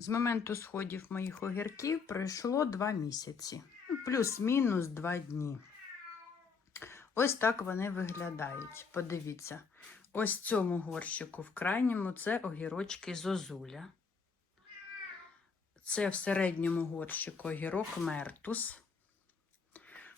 З моменту сходів моїх огірків пройшло 2 місяці, ну, плюс-мінус 2 дні. Ось так вони виглядають. Подивіться, ось цьому горщику в крайньому це огірочки зозуля. Це в середньому горщику огірок мертус.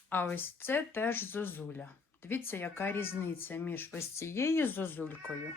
А ось це теж зозуля. Дивіться, яка різниця між ось цією зозулькою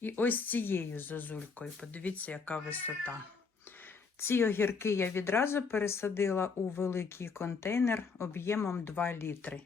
і ось цією зозулькою. Подивіться, яка висота. Ці огірки я відразу пересадила у великий контейнер об'ємом 2 літри.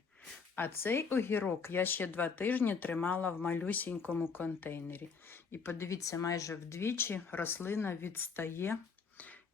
А цей огірок я ще два тижні тримала в малюсінькому контейнері. І подивіться, майже вдвічі рослина відстає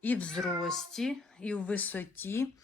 і в зрості, і в висоті,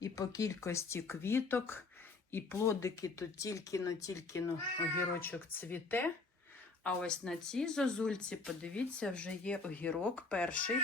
і по кількості квіток, і плодики тут тільки-но, тільки-но огірочок цвіте. А ось на цій зозульці, подивіться, вже є огірок перший.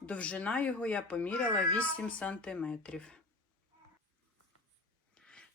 Довжина його я поміряла 8 сантиметрів.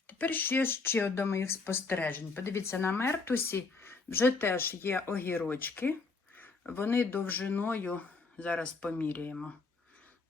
Тепер ще ще до моїх спостережень. Подивіться, на мертусі вже теж є огірочки. Вони довжиною, зараз поміряємо.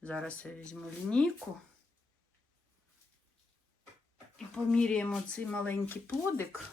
Зараз я візьму лінійку. І поміряємо цей маленький плодик.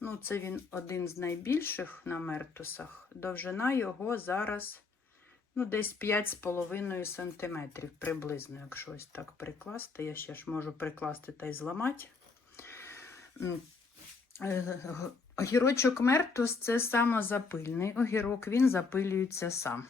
Ну, це він один з найбільших на мертусах. Довжина його зараз ну, десь 5,5 см приблизно, якщо ось так прикласти. Я ще ж можу прикласти та й зламати. Е, Огірочок мертус це самозапильний огірок, він запилюється сам.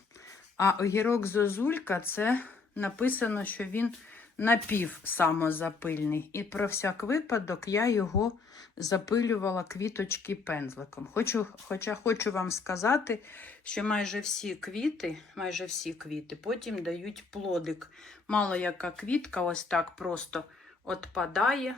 А огірок зозулька це написано, що він напівсамозапильний. І про всяк випадок я його запилювала квіточки пензликом. Хочу, хоча хочу вам сказати, що майже всі квіти, майже всі квіти потім дають плодик. Мало яка квітка ось так просто отпадає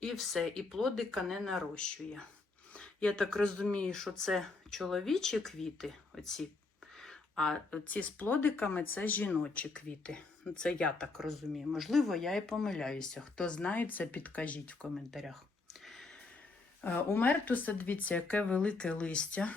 і все, і плодика не нарощує. Я так розумію, що це чоловічі квіти, оці, а ці з плодиками це жіночі квіти. Це я так розумію. Можливо, я і помиляюся. Хто знає, це підкажіть в коментарях. Е, У мертуса, дивіться, яке велике листя.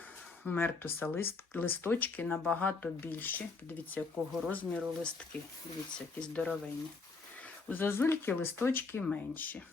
У мертуса лист, листочки набагато більші. Подивіться, якого розміру листки. Дивіться, які здоровенні. У зозульки листочки менші.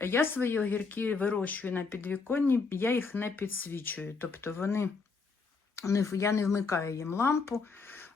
Я свої огірки вирощую на підвіконні, я їх не підсвічую. Тобто вони, я не вмикаю їм лампу,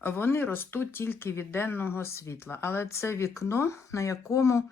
вони ростуть тільки від денного світла. Але це вікно, на якому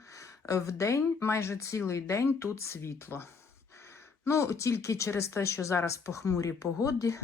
е, в день, майже цілий день тут світло. Ну, тільки через те, що зараз похмурі погоди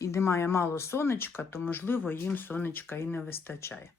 і немає мало сонечка, то, можливо, їм сонечка і не вистачає.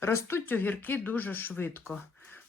Ростуть огірки дуже швидко.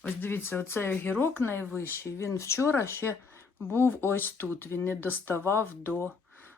Ось дивіться, оцей огірок найвищий. Він вчора ще був ось тут. Він не доставав до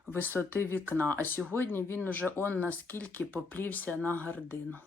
висоти вікна. А сьогодні він уже он наскільки поплівся на гардину.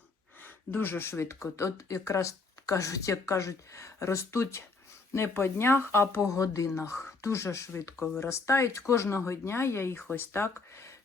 Дуже швидко. От якраз кажуть, як кажуть, ростуть не по днях, а по годинах. Дуже швидко виростають. Кожного дня я їх ось так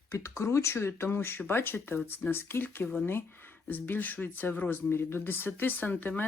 підкручую, тому що, бачите, от наскільки вони збільшуються в розмірі. До 10 см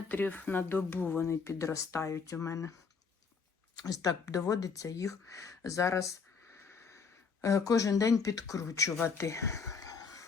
на добу вони підростають у мене. Ось так доводиться їх зараз кожен день підкручувати.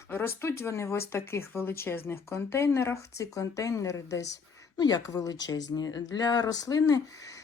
Ростуть вони в ось таких величезних контейнерах. Ці контейнери десь, ну як величезні. Для рослини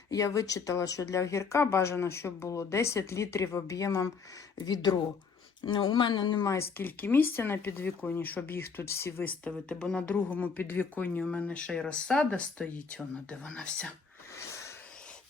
я вичитала, що для огірка бажано, щоб було 10 літрів об'ємом відро. Ну, у мене немає скільки місця на підвіконні, щоб їх тут всі виставити, бо на другому підвіконні у мене ще й розсада стоїть, воно де вона вся.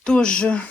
Тож, е,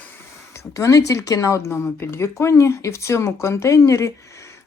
от вони тільки на одному підвіконні, і в цьому контейнері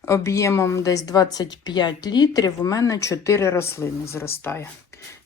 об'ємом десь 25 літрів у мене 4 рослини зростає.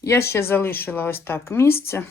Я ще залишила ось так місце,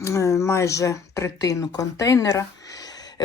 е, майже третину контейнера.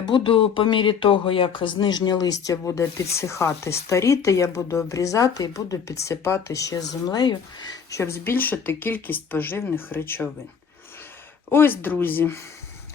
Буду по мірі того, як з нижнє листя буде підсихати, старіти, я буду обрізати і буду підсипати ще землею, щоб збільшити кількість поживних речовин. Ось, друзі,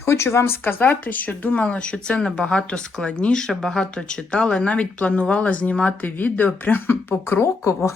хочу вам сказати, що думала, що це набагато складніше, багато читала, навіть планувала знімати відео прямо покроково,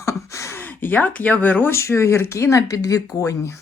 як я вирощую гірки на підвіконні.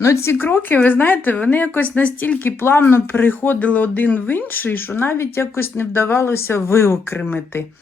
Ну, ці кроки, ви знаєте, вони якось настільки плавно переходили один в інший, що навіть якось не вдавалося виокремити.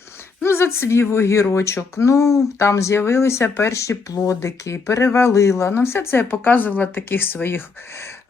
Ну, зацвів огірочок, ну, там з'явилися перші плодики, перевалила. Ну, все це я показувала в таких своїх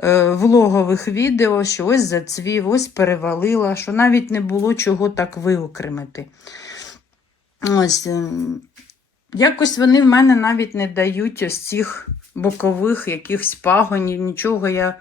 е, влогових відео, що ось зацвів, ось перевалила, що навіть не було чого так виокремити. Ось, е, якось вони в мене навіть не дають ось цих бокових якихось пагонів, нічого я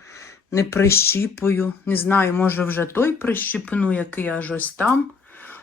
не прищіпую. Не знаю, може вже той прищіпну, який аж ось там,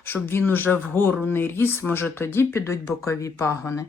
щоб він уже вгору не ріс, може тоді підуть бокові пагони.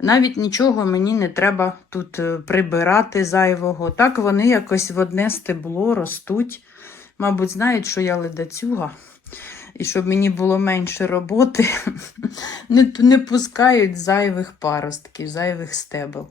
Навіть нічого мені не треба тут е, прибирати зайвого. Так вони якось в одне стебло ростуть. Мабуть, знають, що я ледацюга. І щоб мені було менше роботи, не, не пускають зайвих паростків, зайвих стебел.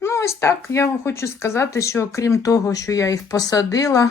Ну, ось так. Я вам хочу сказати, що крім того, що я їх посадила,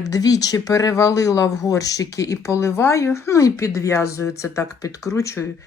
двічі перевалила в горщики і поливаю, ну і підв'язую це так, підкручую.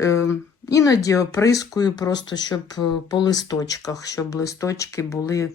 Е, Іноді оприскую просто, щоб е, по листочках, щоб листочки були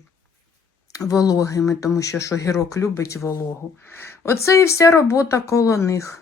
вологими, тому що ж огірок любить вологу. Оце і вся робота коло них.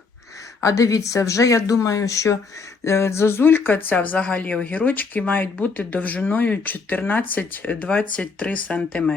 А дивіться, вже я думаю, що е, зозулька ця взагалі огірочки мають бути довжиною 14-23 см.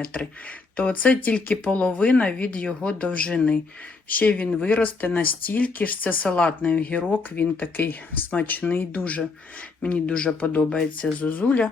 То це тільки половина від його довжини. Ще він виросте настільки ж. Це салатний огірок, він такий смачний, дуже. Мені дуже подобається зозуля.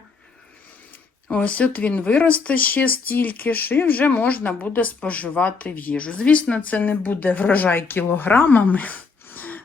Ось от він виросте ще стільки ж, і вже можна буде споживати в їжу. Звісно, це не буде врожай кілограмами.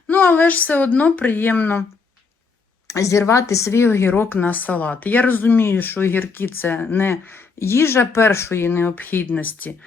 Ну, але ж все одно приємно зірвати свій огірок на салат. Я розумію, що огірки це не їжа першої необхідності,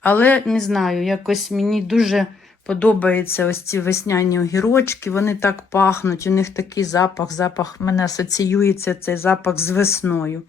але не знаю, якось мені дуже подобаються ось ці весняні огірочки, вони так пахнуть, у них такий запах, запах мене асоціюється цей запах з весною.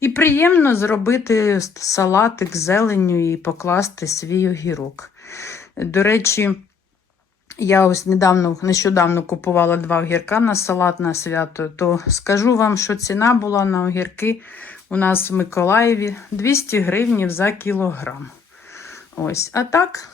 І приємно зробити салатик зеленню і покласти свій огірок. До речі, я ось недавно, нещодавно купувала два огірка на салат на свято, то скажу вам, що ціна була на огірки у нас в Миколаєві 200 гривнів за кілограм. Ось, а так,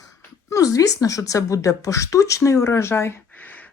ну, звісно, що це буде поштучний урожай,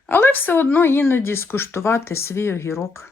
але все одно іноді скуштувати свій огірок.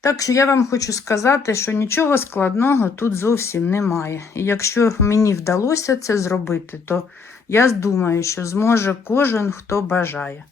Так що я вам хочу сказати, що нічого складного тут зовсім немає. І якщо мені вдалося це зробити, то я думаю, що зможе кожен, хто бажає.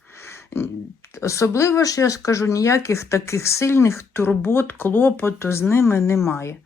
Особливо ж, я скажу, ніяких таких сильних турбот, клопоту з ними немає.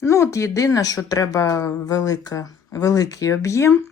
Ну, от єдине, що треба велика, великий об'єм,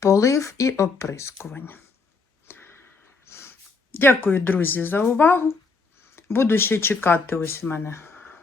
полив і оприскування. Дякую, друзі, за увагу. Буду ще чекати, ось в мене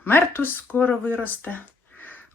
мертус скоро виросте.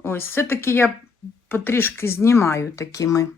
Ось, все-таки я потрішки знімаю такими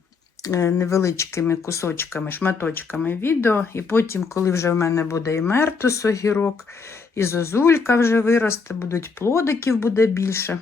невеличкими кусочками, шматочками відео. І потім, коли вже в мене буде і мертус огірок, і зозулька вже виросте, будуть плодиків буде більше,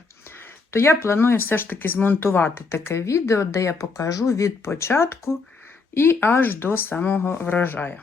то я планую все ж таки змонтувати таке відео, де я покажу від початку і аж до самого врожаю.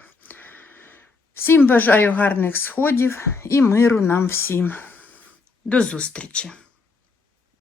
Всім бажаю гарних сходів і миру нам всім. До зустрічі!